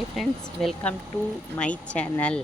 Hi friends welcome to my channel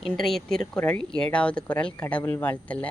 இன்றைய திருக்குறள் ஏழாவது குறள் கடவுள் வாழ்த்தில்.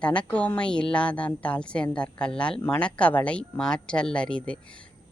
தனக்குவமை இல்லாதான் தாழ் சேர்ந்தார் கல்லால் மனக்கவலை மாற்றல் அரிது.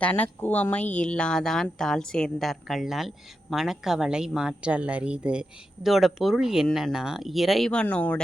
தனக்குவமை இல்லாதான் தாழ் சேர்ந்தார் கல்லால் மனக்கவலை மாற்றல் அரிது. இதோட பொருள் என்னன்னா இறைவனோட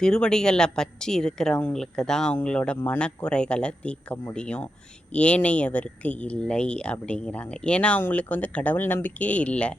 திருவடிகளை பற்றி இருக்கிறவங்களுக்கு தான் அவங்களோட மனக்குறைகளை தீர்க்க முடியும். ஏனையவருக்கு இல்லை அப்படிங்கிறாங்க. ஏன்னா அவங்களுக்கு வந்து கடவுள் நம்பிக்கையே இல்லை.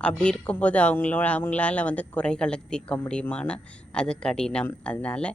அப்படி இருக்கும்போது அவங்களோட அவங்களால வந்து குறைகளை தீர்க்க முடியுமானா அது கடினம். அதனால்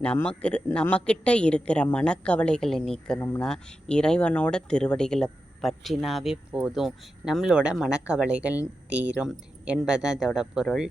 நமக்கு நம்மக்கிட்ட இருக்கிற மனக்கவலைகளை நீக்கணும்னா இறைவனோட திருவடிகளை பற்றினாவே போதும். நம்மளோட மனக்கவலைகள் தீரும் என்பது அதோட பொருள்.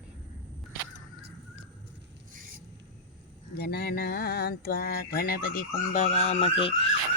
गणनान्त्वा गणपतिकुम्भवामहे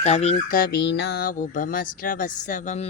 कविं कवीनावुपमस्रवत्सवं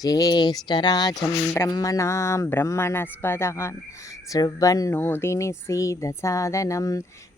ज्येष्ठराजं ब्रह्मणां ब्रह्मणस्पदान् शृण्वन्नोदिनि सीदसादनं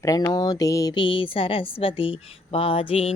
प्रणो देवी सरस्वती वाजिनीर्वाजिनीवதி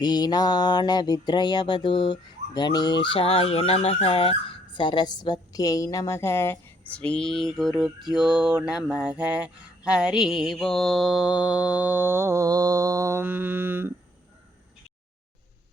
दीनानविद्रयवधु गणेशाय नमः सरस्वत्यै नमः श्रीगुरुभ्यो नमः ஹரி ஓம்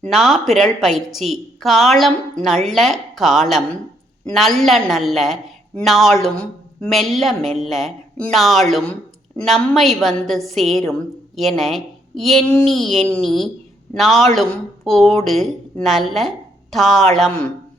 நாப்பிரள் பயிற்சி. காலம் நல்ல காலம். நல்ல நல்ல நாளும் மெல்ல மெல்ல நாளும் நம்மை வந்து சேரும் என எண்ணி எண்ணி நாளும் போடு நல்ல தாளம்.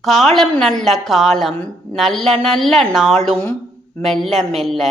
காலம் நல்ல காலம் நல்ல நல்ல நாளும் மெல்ல மெல்ல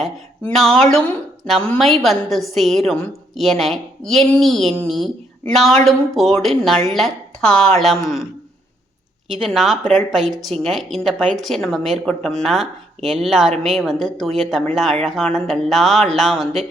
நாளும் நம்மை வந்து சேரும் என எண்ணி எண்ணி நாளும் போடு நல்ல தாளம். இது நாப்பிரல் பயிற்சிங்க. இந்த பயிற்சியை நம்ம மேற்கொண்டோம்னா எல்லாருமே வந்து தூய தமிழில் அழகான அந்த லாலாம் வந்து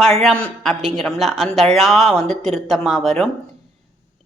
பழம் அப்படிங்கிறோம்ல அந்த ழா வந்து திருத்தமாக வரும்.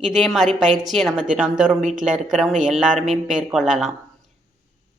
இதே மாதிரி பயிற்சியை நம்ம தினந்தோறும் வீட்டில் இருக்கிறவங்க எல்லாருமே மேற்கொள்ளலாம்.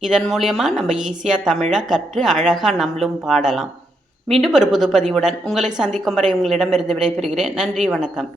இதன் மூலியமாக நம்ம ஈஸியாக தமிழாக கற்று அழகாக நம்மளும் பாடலாம். மீண்டும் ஒரு புதுப்பதிவுடன் உங்களை சந்திக்கும் வரை உங்களிடமிருந்து விடைபெறுகிறேன். நன்றி வணக்கம்.